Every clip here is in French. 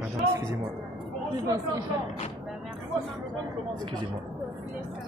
Pardon, excusez-moi. Excusez-moi.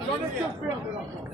J'en ai que faire de l'argent.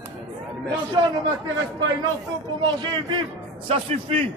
L'argent ne m'intéresse pas, il en faut pour manger et vivre, ça suffit.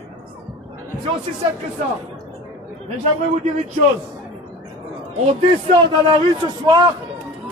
C'est aussi simple que ça. Mais j'aimerais vous dire une chose. On descend dans la rue ce soir,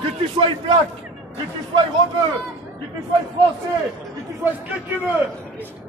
que tu sois black, que tu sois rebeu, que tu sois français, que tu sois ce que tu veux.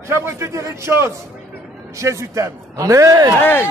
J'aimerais te dire une chose. Jésus t'aime. Amen. Hey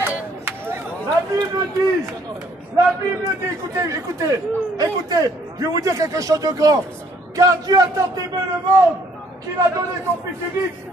La Bible dit, la Bible dit, écoutez, écoutez, écoutez, je vais vous dire quelque chose de grand. Car Dieu a tant aimé le monde qu'il a donné son Fils unique,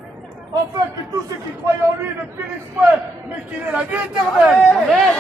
afin que tous ceux qui croient en lui ne périssent pas, mais qu'il ait la vie éternelle. Amen.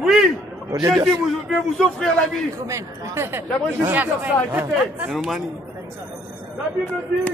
Oui, Jésus veut vous offrir la vie. J'aimerais juste vous dire ça, écoutez. La Bible dit,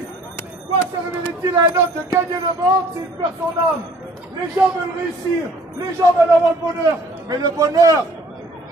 quoi servirait-il à un homme de gagner le monde s'il perd son âme? Les gens veulent réussir, les gens veulent avoir le bonheur, mais le bonheur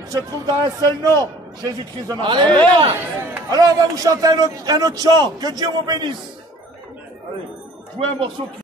se trouve dans un seul nom, Jésus-Christ de Nazareth. Alors on va vous chanter un autre, un autre chant, que Dieu vous bénisse. Allez, jouez un morceau qui...